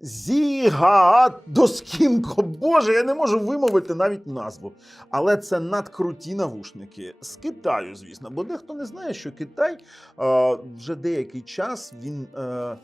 Зігаатоскінко. Боже, я не можу вимовити навіть назву. Але це надкруті навушники з Китаю, звісно. Бо дехто не знає, що Китай е, вже деякий час він е,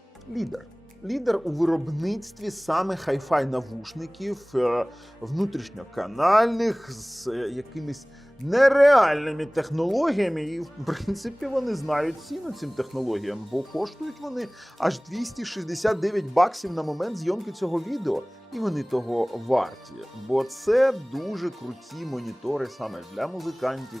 лідер. Лідер у виробництві саме хай-фай навушників е, внутрішньоканальних з е, якимись нереальними технологіями. І в принципі вони знають ціну цим технологіям, бо коштують вони аж 269 баксів на момент зйомки цього відео. І вони того варті, бо це дуже круті монітори саме для музикантів,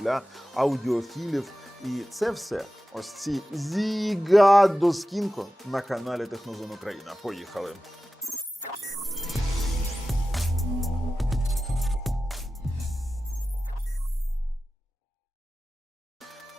для аудіофілів. І це все. Ось ці Зігадоскінко на каналі Технозон Україна. Поїхали.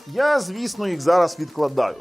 Я, звісно, їх зараз відкладаю.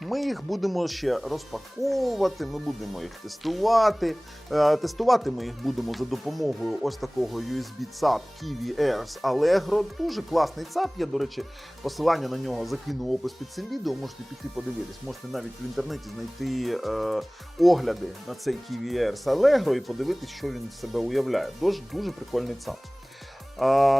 Ми їх будемо ще розпаковувати, ми будемо їх тестувати. Е, Тестувати ми їх будемо за допомогою ось такого USB ЦАП Kiwi Airs Allegro. Дуже класний ЦАП. Я, до речі, посилання на нього закину опис під цим відео. Можете піти подивитись. Можете навіть в інтернеті знайти е, огляди на цей Kiwi Airs Allegro і подивитись, що він з себе уявляє. Дуже, дуже прикольний ЦАП.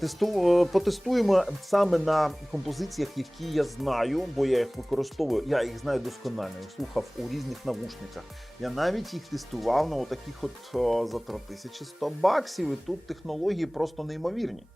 Тесту, е, потестуємо саме на композиціях, які я знаю, бо я їх використовую. Я їх знаю досконально, їх слухав у різних навушниках. Я навіть їх тестував на таких от за 3100 баксів, і тут технології просто неймовірні.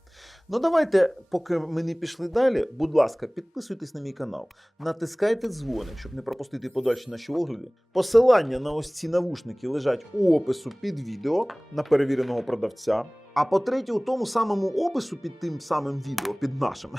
Ну давайте, поки ми не пішли далі, будь ласка, підписуйтесь на мій канал, натискайте дзвоник, щоб не пропустити подальші наші огляди. Посилання на ось ці навушники лежать у опису під відео на перевіреного продавця. А по-третє, у тому самому опису під тим самим відео, під нашим,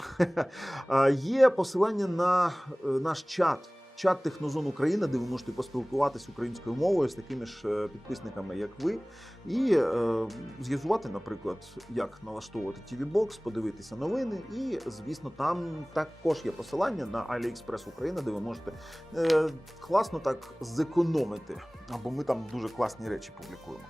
є посилання на е, наш чат. Чат Технозон Україна, де ви можете поспілкуватися українською мовою з такими ж е, підписниками, як ви, і е, з'ясувати, наприклад, як налаштовувати TV Box, подивитися новини. І, звісно, там також є посилання на AliExpress Україна, де ви можете е, класно так зекономити. Або ми там дуже класні речі публікуємо.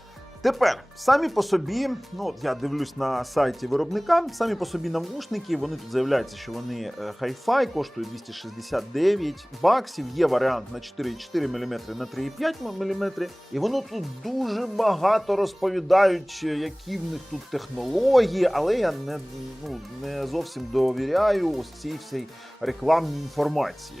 Тепер самі по собі, ну я дивлюсь на сайті виробника, самі по собі навушники. Вони тут заявляються, що вони е, Hi-Fi, коштують 269 баксів. Є варіант на 4,4 мм на 3,5 мм. І воно тут дуже багато розповідають, е, які в них тут технології, але я не, ну, не зовсім довіряю ось цій всій рекламній інформації.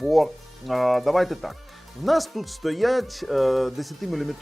Бо а, давайте так. В нас тут стоять е, 10-мм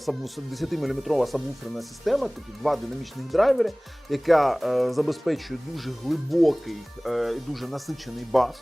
10-мм сабвуферна система, такі два динамічних драйвери, яка е, забезпечує дуже глибокий е, і дуже насичений бас.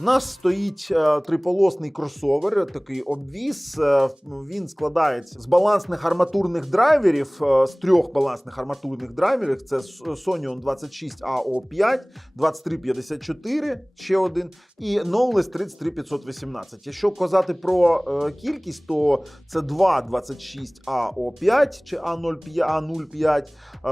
У нас стоїть е, триполосний кросовер, такий обвіз. Е, Він складається з балансних арматурних драйверів, е, з трьох балансних арматурних драйверів. Це Sonion 26 AO5, 2354, ще один, і Knowles 33518. Якщо казати про кількість, то це два 26 AO5 чи A05, е,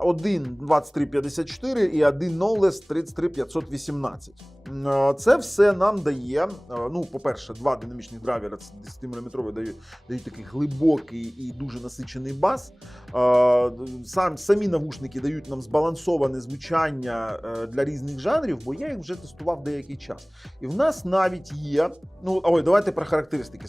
один 2354 і один Knowles 33518. Е, Це все нам дає. е, Ну, по-перше, два динамічних драйвера, це 10-мм дають, дають такий глибокий і дуже насичений бас. Е, Сам, самі навушники дають нам збалансоване звучання для різних жанрів, бо я їх вже тестував деякий час. І в нас навіть є. Ну, ой, давайте про характеристики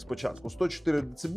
спочатку: 104 дБ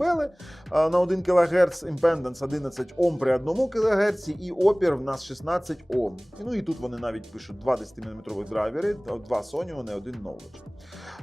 на 1 кГц, імпеденс 11 Ом при 1 кГц, і опір в нас 16 Ом. Ну і тут вони навіть пишуть два 10-мм драйвери, два Sony, один Knowledge.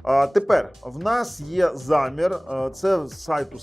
А, тепер в нас є замір. Це з сайту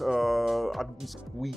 а, Squeak,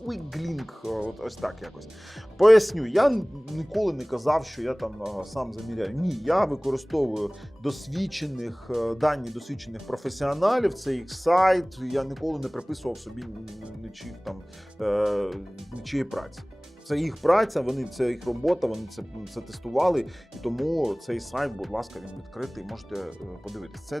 Squeaklink, а, от ось так якось. Поясню, я ніколи не казав, що я там сам заміряю. Ні, я використовую досвідчених е, дані досвідчених професіоналів. Це їх сайт. Я ніколи не приписував собі ні- ні- нічиїх там е, нічиї праці. Це їх праця, вони це їх робота, вони це, це тестували, і тому цей сайт, будь ласка, він відкритий. Можете е, подивитись. Це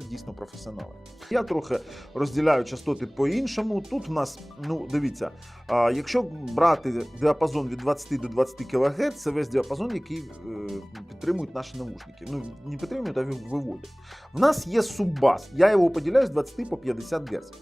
дійсно професіонали. Я трохи розділяю частоти по-іншому. Тут в нас, ну дивіться, якщо брати діапазон від 20 до 20 кГц, це весь діапазон, який е, підтримують наші навушники. Ну не підтримують, а виводять. В нас є суббас. Я його поділяю з 20 по 50 Гц.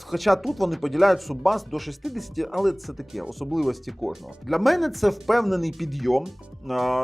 Хоча тут вони поділяють суббас до 60, але це таке особливості кожного. Для мене це впевнений підйом.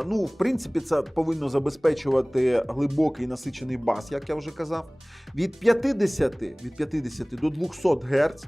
Ну, в принципі, це повинно забезпечувати глибокий насичений бас, як я вже казав. Від 50, від 50 до 200 Гц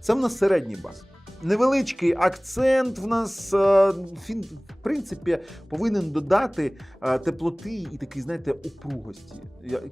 це в нас середній бас. Невеличкий акцент в нас він, в принципі, повинен додати теплоти і такий, знаєте, упругості.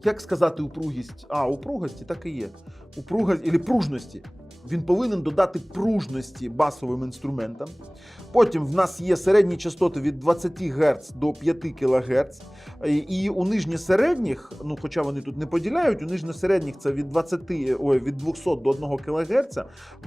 Як сказати упругість? А, упругості так і є. Упругость або пружності. Він повинен додати пружності басовим інструментам. Потім в нас є середні частоти від 20 Гц до 5 кГц. І- у нижньосередніх, ну хоча вони тут не поділяють, у нижньосередніх це від 20, ой, від 200 до 1 кГц.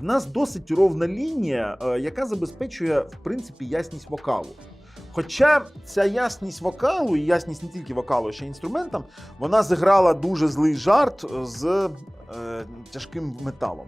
В нас досить ровна лінія, е, яка забезпечує в принципі ясність вокалу. Хоча ця ясність вокалу і ясність не тільки вокалу, а ще й інструментам, вона зіграла дуже злий жарт з е, тяжким металом.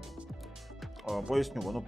Поясню, воно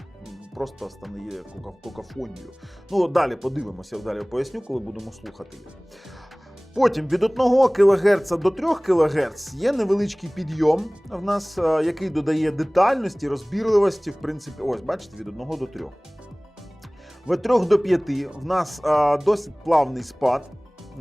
просто стане кока- Ну, далі подивимося, далі поясню, коли будемо слухати їх. Потім від 1 кГц до 3 кГц є невеличкий підйом в нас, який додає детальності, розбірливості. В принципі, ось, бачите, від 1 до 3. Від 3 до 5 в нас досить плавний спад,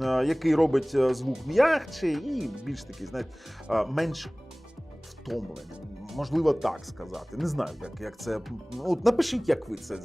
який робить е, звук м'якче і більш такий, знаєте, менш втомлений. Можливо, так сказати. Не знаю, як, як це. Ну, От напишіть, як ви це е,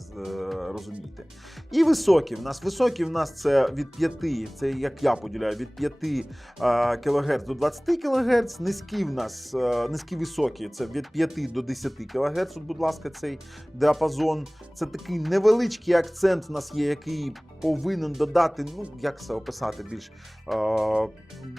розумієте. І високі. В нас високі в нас це від 5, це як я поділяю, від 5 е, кГц до 20 кГц. Низькі в нас е, низькі високі це від 5 до 10 кГц. От, будь ласка, цей діапазон. Це такий невеличкий акцент в нас є, який повинен додати, ну як це описати, більш е,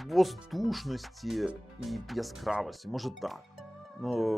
воздушності і яскравості. Може так. Ну,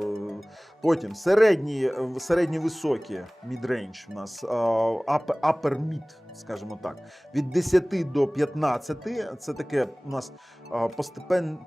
потім середні, е, середні високі мідрейндж у нас upper, mid, скажімо так. Від 10 до 15 це таке у нас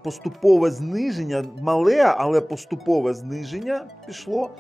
поступове зниження, мале, але поступове зниження пішло.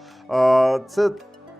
Це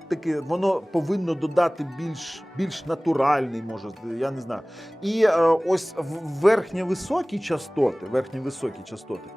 таке, воно повинно додати більш, більш натуральний, може, я не знаю. І е, ось в- верхньовисокі частоти, верхньовисокі частоти,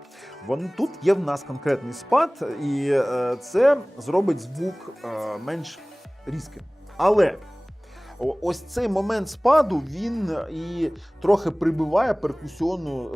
вони тут є в нас конкретний спад, і е, це зробить звук е, менш різким. Але ось цей момент спаду він і трохи прибиває перкусіонну,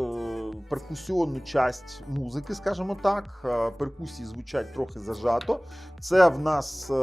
е, перкусіонну часть музики, скажімо так. Е, Перкусії звучать трохи зажато. Це в нас е,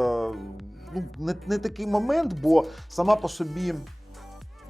ну, не, не такий момент, бо сама по собі.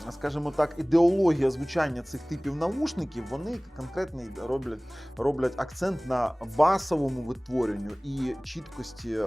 Скажімо так, ідеологія звучання цих типів наушників, вони конкретно роблять, роблять акцент на басовому витворенню і чіткості е,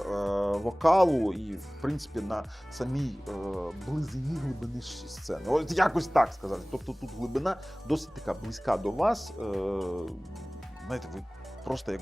вокалу, і в принципі на самій е, близині глибини сцени. Ось якось так сказати. Тобто тут глибина досить така близька до вас. Е, знаєте, ви просто як,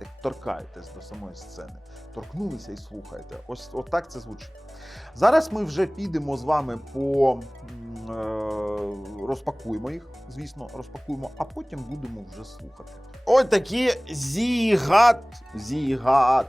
як торкаєтесь до самої сцени. Торкнулися і слухаєте. Ось от так це звучить. Зараз ми вже підемо з вами по е, розпакуємо їх, звісно, розпакуємо, а потім будемо вже слухати. Ось такі зігат. Зігат.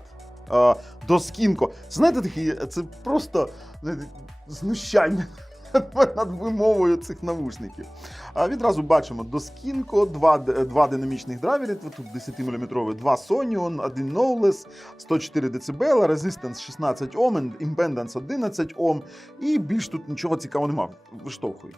Е, доскінко. Знаєте, такі, це просто знаєте, знущання над вимовою цих навушників. А відразу бачимо доскінко, два, два динамічних драйвери, тут 10-мм, два Sonion, один Knowless, 104 дБ, Resistance 16 Ом, Impedance 11 Ом, і більш тут нічого цікавого нема. Виштовхуй.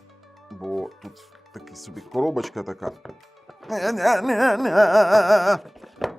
Бо тут такий собі коробочка така.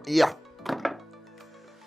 Я.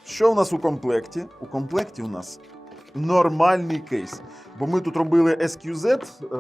Що у нас у комплекті? У комплекті у нас нормальний кейс. Бо ми тут робили SQZ е,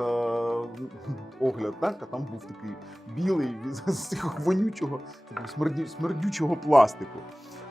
огляд, так? А там був такий білий з- цього вонючого, смердю, смердючого пластику.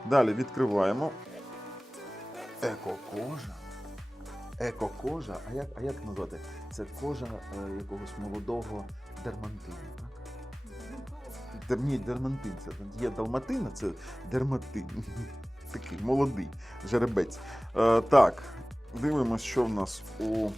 Далі відкриваємо. Еко-кожа. Еко-кожа. А як, а як назвати? Це кожа е, якогось молодого дермантину, так? Дер, ні, дермантин. Це є далматин, а це дерматин. Такий молодий жеребець. Е, так, дивимось, що в нас у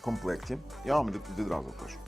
комплекті. Я вам відразу кажу,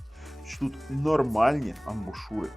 що тут нормальні амбушури.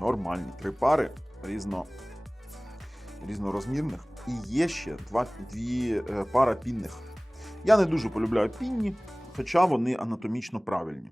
Нормальні. Три пари різно, різнорозмірних. І є ще два, дві е, пара пінних. Я не дуже полюбляю пінні, хоча вони анатомічно правильні.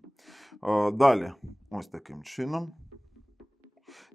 Е, далі, ось таким чином.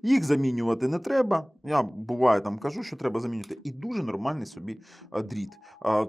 Їх замінювати не треба. Я буває там кажу, що треба замінювати. І дуже нормальний собі дріт.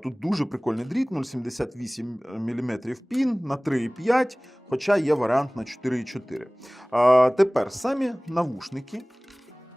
Тут дуже прикольний дріт, 0,78 мм пін на 3,5, хоча є варіант на 4,4. Тепер самі навушники.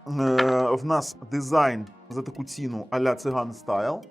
Е, В нас дизайн за таку ціну а-ля циган стайл.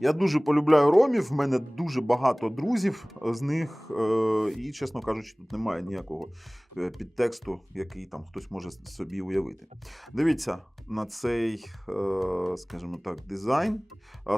Я дуже полюбляю ромів, в мене дуже багато друзів з них, е, і, чесно кажучи, тут немає ніякого е, підтексту, який там хтось може собі уявити. Дивіться на цей, е, скажімо так, дизайн.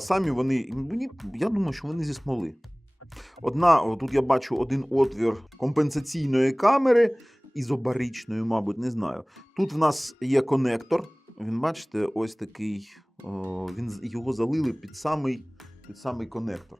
Самі вони, я думаю, що вони зі смоли. Одна, тут я бачу один отвір компенсаційної камери, ізобаричної, мабуть, не знаю. Тут в нас є конектор. Він, бачите, ось такий. О, він його залили під самий, під самий конектор.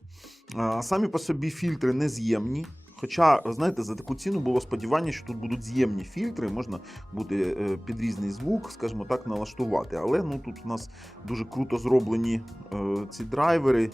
Самі по собі фільтри нез'ємні. Хоча, знаєте, за таку ціну було сподівання, що тут будуть з'ємні фільтри, можна буде е, під різний звук, скажімо так, налаштувати. Але ну, тут у нас дуже круто зроблені е, ці драйвери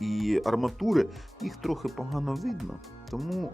і арматури. Їх трохи погано видно, тому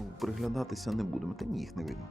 ну, приглядатися не будемо. Та ні, їх не видно.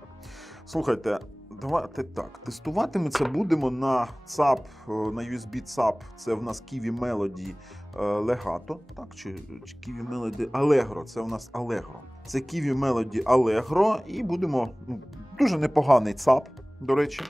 Слухайте, давайте так. Тестувати ми це будемо на ЦАП, е, на USB ЦАП. Це в нас Kiwi Melody е, Legato, так? Чи, чи Kiwi Melody Allegro. Це у нас Allegro. Це Kiwi Melody Allegro. І будемо ну, дуже непоганий ЦАП, до речі.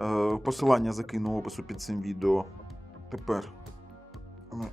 Е, Посилання закину в опису під цим відео. Тепер. ну,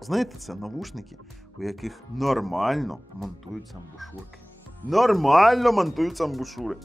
Знаєте, це навушники, у яких нормально монтуються амбушурки. Нормально монтуються амбушури.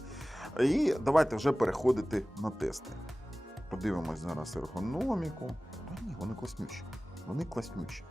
І давайте вже переходити на тести. Подивимось зараз ергономіку. Та ні, вони класнющі. Вони класнющі.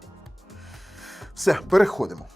Все, переходимо.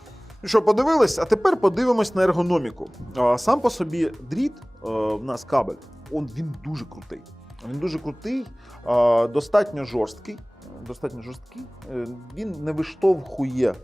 Що, подивились? А тепер подивимось на ергономіку. Сам по собі дріт, е, в нас кабель, он, він дуже крутий. Він дуже крутий, достатньо жорсткий. Достатньо жорсткий. Е, Він не виштовхує,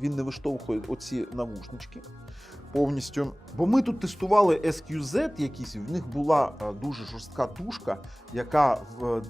він не виштовхує оці навушнички повністю. Бо ми тут тестували SQZ якісь, в них була е, дуже жорстка тушка, яка е,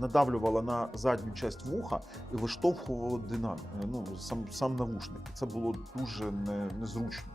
надавлювала на задню часть вуха і виштовхувала динам, е, ну, сам, сам навушник. Це було дуже не, незручно.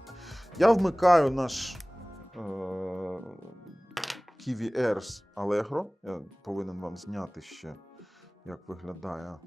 Я вмикаю наш е, Kiwi Airs Allegro. Я повинен вам зняти ще, як виглядає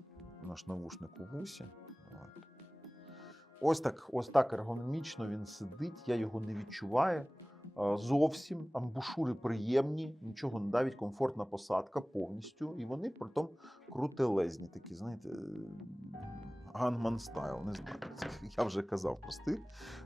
наш навушник у вусі. Давайте. Ось так, ось так ергономічно він сидить, я його не відчуваю. Зовсім амбушури приємні, нічого не давить, комфортна посадка повністю. І вони притом крутелезні, такі, знаєте, ганман стайл, не знаю. Це я вже казав прости.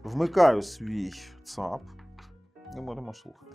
Вмикаю свій ЦАП і будемо слухати.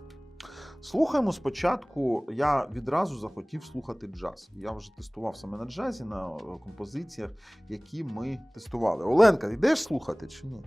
Слухаємо спочатку. Я відразу захотів слухати джаз. Я вже тестував саме на джазі, на е, композиціях, які ми тестували. Оленка, йдеш слухати чи ні?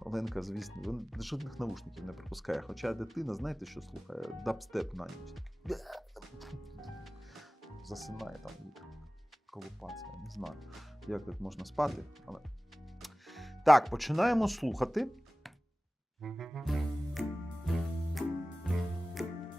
Оленка, звісно, він жодних навушників не припускає. Хоча дитина, знаєте, що слухає? Дабстеп на ніч. Засинає там колупаться. Не знаю, як тут можна спати, але. Так, починаємо слухати.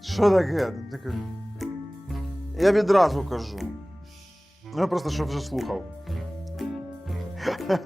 Що таке? Я відразу кажу. Ну, Я просто щоб вже слухав.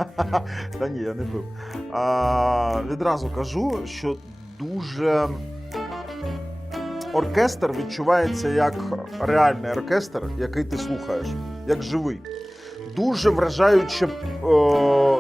Та ні, я не пив. А, відразу кажу, що дуже оркестр відчувається як реальний оркестр, який ти слухаєш, як живий. Дуже вражаюче е,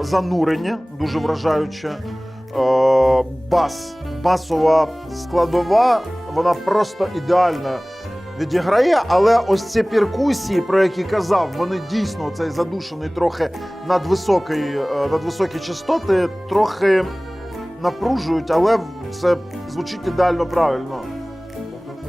занурення, дуже вражаюче е, бас. Басова складова, вона просто ідеально відіграє, але ось ці перкусії, про які казав, вони дійсно цей задушений трохи надвисокий, е, надвисокі частоти, трохи напружують, але це звучить ідеально правильно.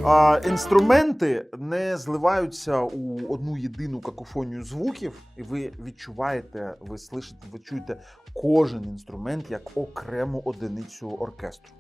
А, інструменти не зливаються у одну єдину какофонію звуків, і ви відчуваєте, ви слышите, ви чуєте кожен інструмент як окрему одиницю оркестру.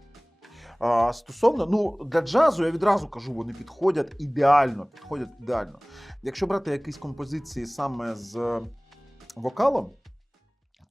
Стосовно, ну, для джазу я відразу кажу, вони підходять ідеально. Підходять ідеально. Якщо брати якісь композиції саме з вокалом,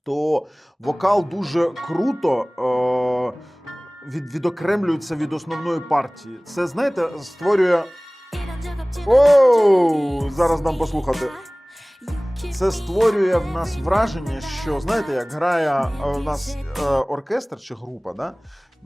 то вокал дуже круто е, від, відокремлюється від основної партії. Це, знаєте, створює. Оу! Зараз дам послухати. Це створює в нас враження, що знаєте, як грає е, у нас е, оркестр чи група, да?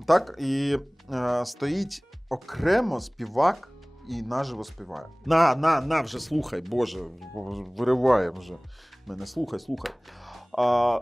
так і е, стоїть окремо співак і наживо співає. На, на, на, вже слухай, Боже, вириває вже. Мене слухай, слухай. А,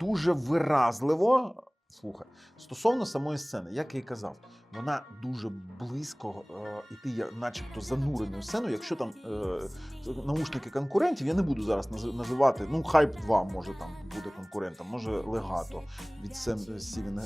дуже виразливо. Слухай, стосовно самої сцени, як я і казав, вона дуже близько, е, і ти є начебто занурений у сцену. Якщо там е, наушники конкурентів, я не буду зараз нази- називати. Ну, хайп 2 може там буде конкурентом, може легато від 7, 7,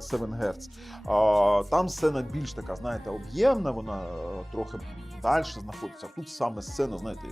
7 Hz. А, там сцена більш така, знаєте, об'ємна, вона е, трохи далі знаходиться. А тут саме сцена, знаєте,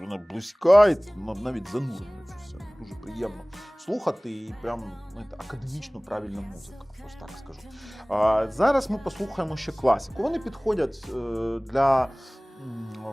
вона близька, і навіть занурена цю. Дуже приємно слухати і прям знаєте, академічно правильна музика. Ось так скажу. А, зараз ми послухаємо ще класику. Вони підходять е, для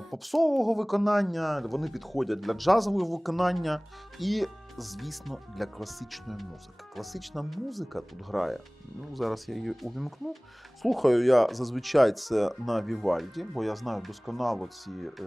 попсового виконання, вони підходять для джазового виконання і, звісно, для класичної музики. Класична музика тут грає. Ну, зараз я її увімкну. Слухаю я зазвичай це на Вівальді, бо я знаю досконало ці е,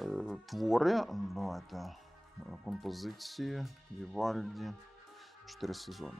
е, твори. Давайте е, композиції Вівальді. Чотири сезони.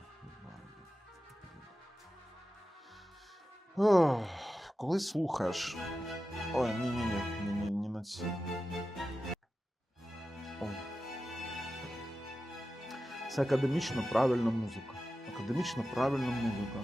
Вівальді. Коли слухаєш. Ой, ні, ні, ні, на ці. О. Це академічно правильна музика. Академічно правильна музика.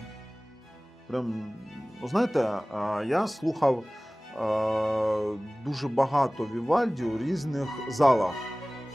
Прям, ви знаєте, я слухав дуже багато Вівальді у різних залах.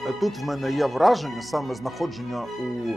Е, Тут в мене є враження саме знаходження у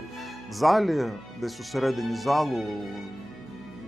залі, десь у середині залу.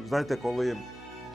Знаєте, коли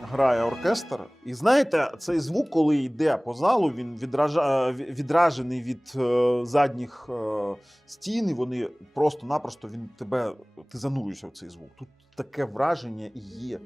грає оркестр, і знаєте, цей звук, коли йде по залу, він відража... відражений від е, задніх е, стін, і вони просто-напросто він тебе ти занурюєшся в цей звук. Тут таке враження і є.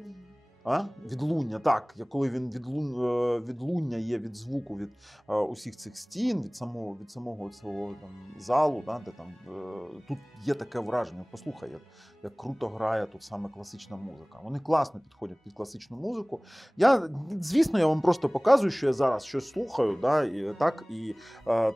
А? Відлуння, так. Коли він відлун, е, відлуння є від звуку від е, усіх цих стін, від самого від самого цього там залу, да, де там е, тут є таке враження. Послухай, як, як круто грає тут саме класична музика. Вони класно підходять під класичну музику. Я звісно, я вам просто показую, що я зараз щось слухаю, да, і так і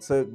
це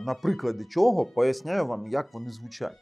на прикладі чого поясняю вам, як вони звучать.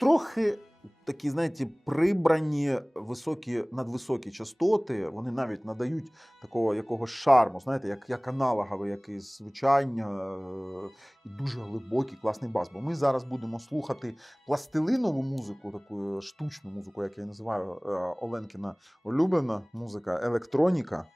Трохи такі, знаєте, прибрані високі, надвисокі частоти, вони навіть надають такого якогось шарму, знаєте, як, як аналогове якесь звучання е, і дуже глибокий, класний бас. Бо ми зараз будемо слухати пластилинову музику, таку штучну музику, як я її називаю, е, Оленкіна улюблена музика, електроніка.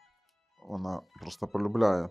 Вона просто полюбляє. Е,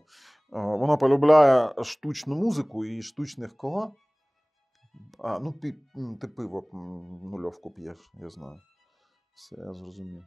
Вона полюбляє штучну музику і штучних кого? А, ну ти, ти пиво нульовку п'єш, я знаю. Все, я зрозумів.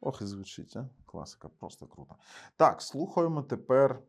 Ох, і звучить, а? Класика, просто круто. Так, слухаємо тепер.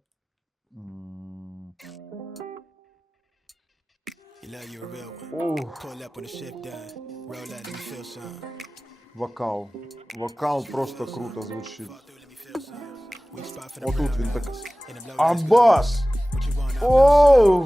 вокал. Вокал просто круто звучить. Отут він так. А! Оу!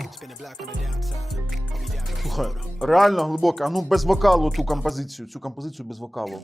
Слухай, реально глибоко. А ну без вокалу ту композицію. Цю композицію без вокалу.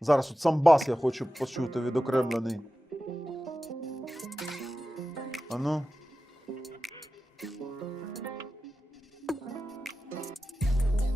Зараз от сам бас я хочу почути відокремлений. А ну.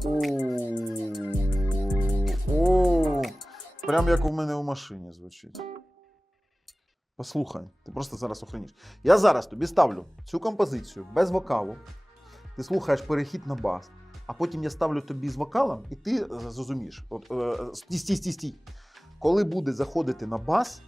О, о, прям як у мене у машині звучить. Послухай, ти просто зараз охреніш. Я зараз тобі ставлю цю композицію без вокалу. Ти слухаєш перехід на бас, а потім я ставлю тобі з вокалом, і ти е, зрозумієш. От, е, стій, стій, стій, стій. Коли буде заходити на бас,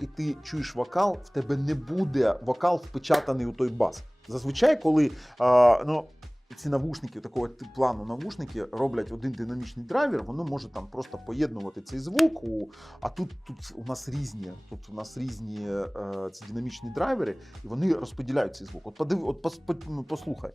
і ти чуєш вокал, в тебе не буде вокал впечатаний у той бас. Зазвичай, коли е, ну, ці навушники, такого плану навушники роблять один динамічний драйвер, воно може там просто поєднувати цей звук. У, а тут, тут у нас різні, тут у нас різні е, ці динамічні драйвери, і вони розподіляють цей звук. От подив, от пос, по- ну, послухай.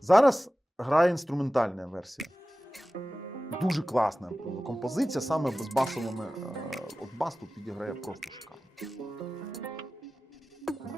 Зараз грає інструментальна версія. Дуже класна композиція, саме з басовими. е, От бас тут підіграє просто шикарно.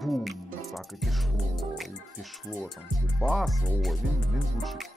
Бум! Так, і пішло, і пішло там цей бас. О, він, він звучить.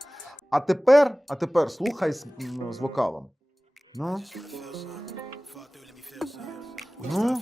А тепер, а тепер слухай з, з вокалом. Ну, Ну.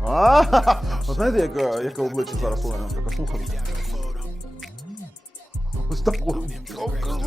А, знаєте, яке, яке обличчя зараз Олена така слухайте? Ось так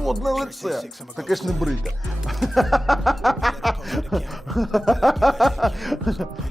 одне лице. Таке ж не брите.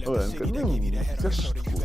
Оленка, ну, я шуткую.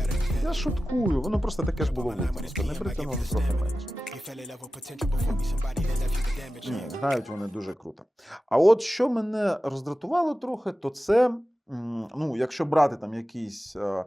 Я шуткую, воно просто таке ж було витягнуто. Не притягнуло трохи менше. Ні, грають вони дуже круто. А от що мене роздратувало трохи, то це, ну, якщо брати там якийсь е,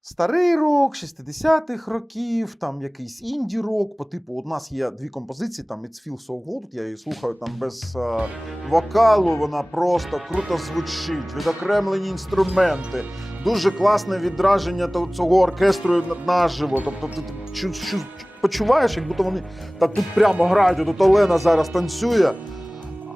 старий рок 60-х років, там якийсь інді-рок, по типу, у нас є дві композиції, там It's Feel So Good, я її слухаю там без е, вокалу, вона просто круто звучить, відокремлені інструменти, дуже класне відраження цього оркестру наживо. Тобто ти чу- чу- почуваєш, як будто вони та тут прямо грають, от Олена зараз танцює.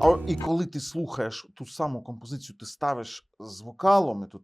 А і коли ти слухаєш ту саму композицію, ти ставиш з вокалом і тут.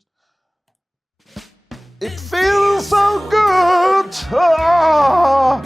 It feels so good! А!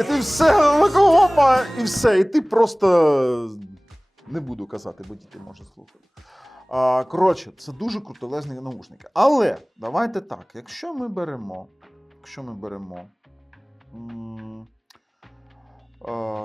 І ти все Оклахома, і все. І ти просто не буду казати, бо діти може слухати. А, коротше, це дуже крутелезні наушники. Але давайте так, якщо ми беремо, якщо ми беремо. м,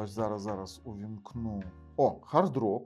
зараз, зараз увімкну. О, Hard Rock.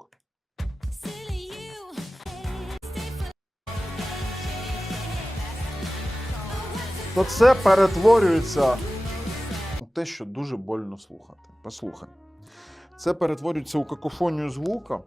То це перетворюється у те, що дуже больно слухати. Послухай. Це перетворюється у какофонію звука.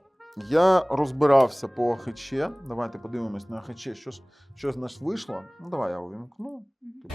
Я розбирався по ахиче. Давайте подивимось на ахиче, що, ж- що з нас вийшло. Ну, давай я увімкну. Ти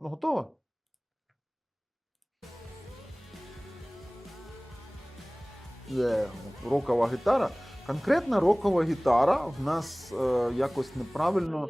Готова? Є рокова гітара. Конкретна рокова гітара в нас е, якось неправильно.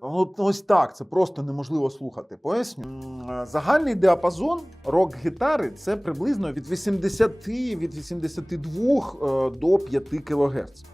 От ось так, це просто неможливо слухати. Поясню. Е, Загальний діапазон рок-гітари це приблизно від 80 від 82 е, до 5 кГц.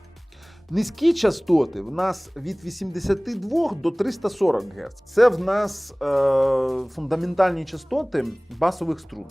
Низькі частоти в нас від 82 до 340 Гц. Це в нас е, фундаментальні частоти басових струн.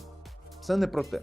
Це не про те.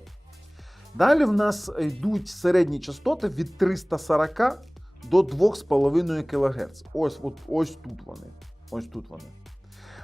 Далі в нас йдуть середні частоти від 340 до 2,5 кГц. Ось, от, ось тут вони. Ось тут вони.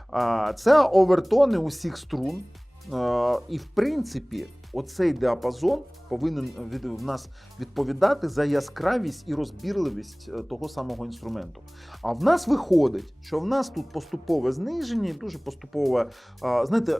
А, Це овертони усіх струн. А, І, в принципі, оцей діапазон повинен від, в нас відповідати за яскравість і розбірливість е, того самого інструменту. А в нас виходить, що в нас тут поступове зниження і дуже поступове, а, знаєте,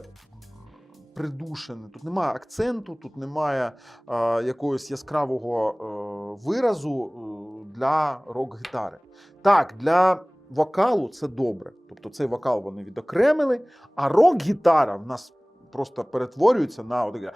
придушене. Тут немає акценту, тут немає е, якогось яскравого е, виразу е, для рок-гітари. Так, для вокалу це добре. Тобто цей вокал вони відокремили, а рок-гітара в нас просто перетворюється на отаке.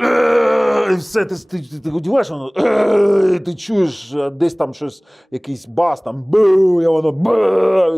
«Е, І все, ти, ти, ти, ти одіваєш, воно, «Е», ти чуєш е, десь там щось, якийсь бас, там бу, і воно бу,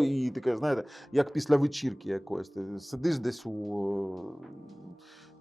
і таке, знаєте, як після вечірки якоїсь. Ти сидиш десь у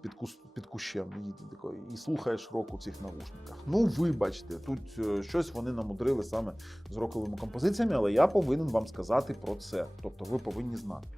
під, кус, під кущем ти такий, і слухаєш рок у цих навушниках. Ну, вибачте, тут е, щось вони намудрили саме з роковими композиціями, але я повинен вам сказати про це. Тобто ви повинні знати.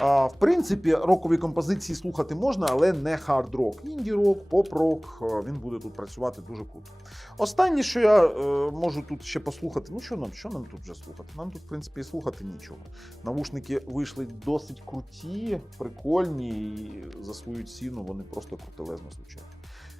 А, в принципі, рокові композиції слухати можна, але не хард-рок. Інді-рок, поп-рок, е, він буде тут працювати дуже круто. Останнє, що я е, можу тут ще послухати, ну що нам, що нам тут вже слухати? Нам тут, в принципі, і слухати нічого. Навушники вийшли досить круті, прикольні, і за свою ціну вони просто крутелезно звучать.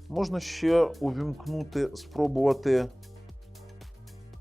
Можна ще увімкнути, спробувати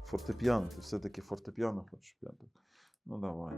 фортепіано. Ти все-таки фортепіано хочеш п'яти. Ну давай.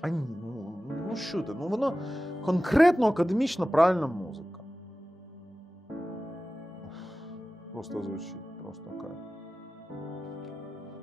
А ні, ну, ну що ти? Ну воно конкретно академічна правильна музика. Просто звучить, просто кайф.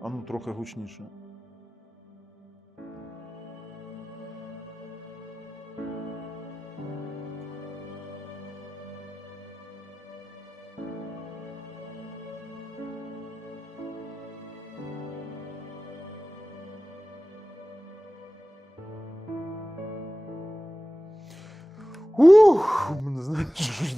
А ну трохи гучніше.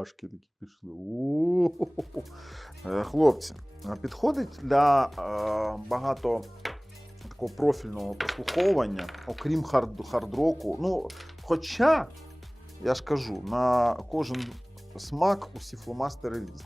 Мурашки такі пішли. Е, Хлопці, підходить для е, багато такого профільного прослуховування, окрім хард, хард-року. Ну, хоча, я ж кажу, на кожен смак усі фломастери різні.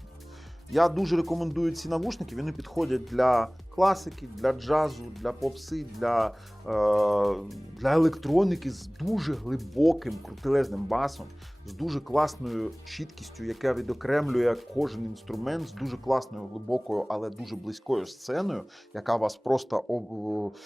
Я дуже рекомендую ці навушники. Вони підходять для класики, для джазу, для попси, для, е, для електроніки з дуже глибоким, крутелезним басом, з дуже класною чіткістю, яка відокремлює кожен інструмент, з дуже класною, глибокою, але дуже близькою сценою, яка вас просто об,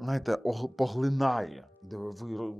знаєте, ог- поглинає. Де ви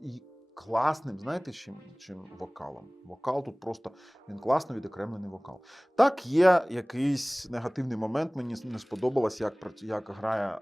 і класним, знаєте, чим, чим вокалом. Вокал тут просто він класно відокремлений вокал. Так, є якийсь негативний момент. Мені не сподобалось, як, як грає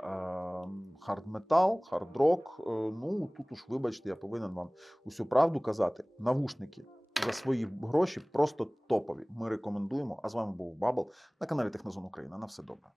хард метал, хард рок. Ну тут уж вибачте, я повинен вам усю правду казати. Навушники за свої гроші просто топові. Ми рекомендуємо. А з вами був Бабл на каналі Технозон Україна. На все добре.